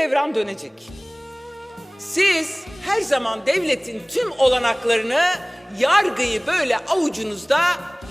devran dönecek. Siz her zaman devletin tüm olanaklarını, yargıyı böyle avucunuzda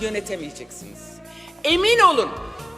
yönetemeyeceksiniz. Emin olun,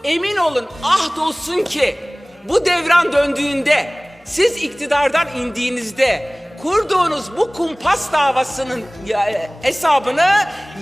emin olun ahd olsun ki bu devran döndüğünde, siz iktidardan indiğinizde kurduğunuz bu kumpas davasının ya- hesabını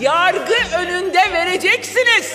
yargı önünde vereceksiniz.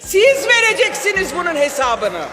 Siz vereceksiniz bunun hesabını.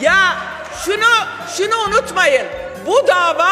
Ya şunu şunu unutmayın. Bu dava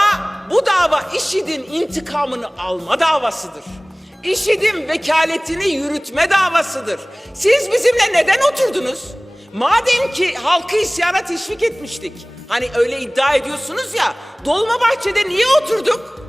bu dava IŞİD'in intikamını alma davasıdır. IŞİD'in vekaletini yürütme davasıdır. Siz bizimle neden oturdunuz? Madem ki halkı isyana teşvik etmiştik. Hani öyle iddia ediyorsunuz ya. Dolmabahçe'de niye oturduk?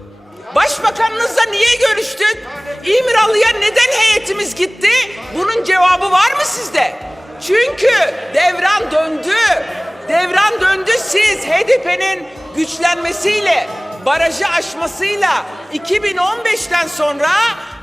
Başbakanınızla niye görüştük? İmralı'ya neden heyetimiz gitti? Bunun cevabı var mı sizde? Çünkü devran döndü. Siz HDP'nin güçlenmesiyle, barajı aşmasıyla 2015'ten sonra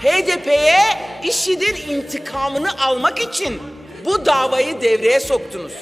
HDP'ye IŞİD'in intikamını almak için bu davayı devreye soktunuz.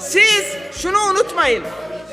Siz şunu unutmayın.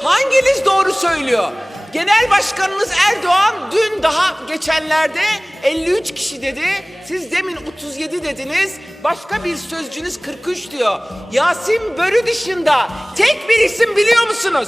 Hanginiz doğru söylüyor? Genel Başkanınız Erdoğan dün daha geçenlerde 53 kişi dedi. Siz demin 37 dediniz. Başka bir sözcünüz 43 diyor. Yasin Börü dışında tek bir isim biliyor musunuz?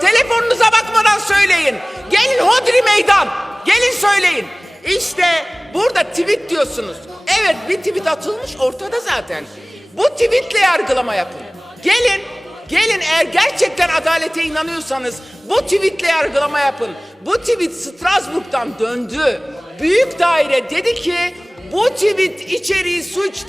Telefonunuza bakmadan söyleyin. Gelin Hodri Meydan. Gelin söyleyin. İşte burada tweet diyorsunuz. Evet bir tweet atılmış ortada zaten. Bu tweetle yargılama yapın. Gelin Gelin eğer gerçekten adalete inanıyorsanız bu tweetle yargılama yapın. Bu tweet Strasbourg'dan döndü. Büyük daire dedi ki bu tweet içeriği suç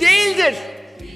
değildir.